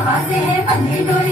उड़े हैं बंदी डोरी